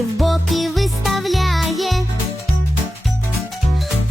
лапки в боки виставляє,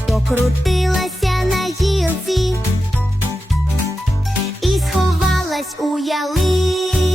покрутилася на гілці і сховалась у ялинці.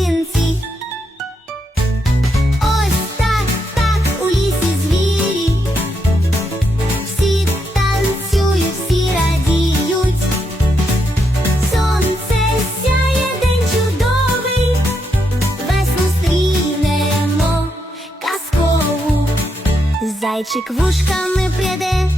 Зайчик вушками пряде,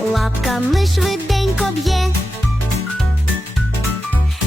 лапками швиденько б'є,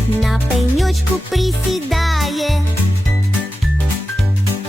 на пеньочку присідає,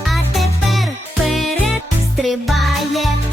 а тепер вперед стрибає.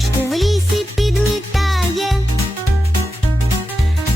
Стежку в лісі підмітає.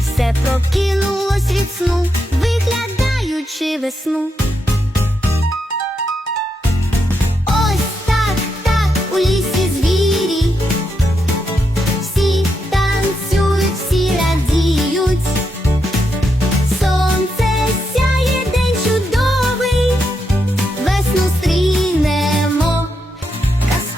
Все прокинулось від сну, виглядаючи весну.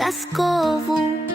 Казкову.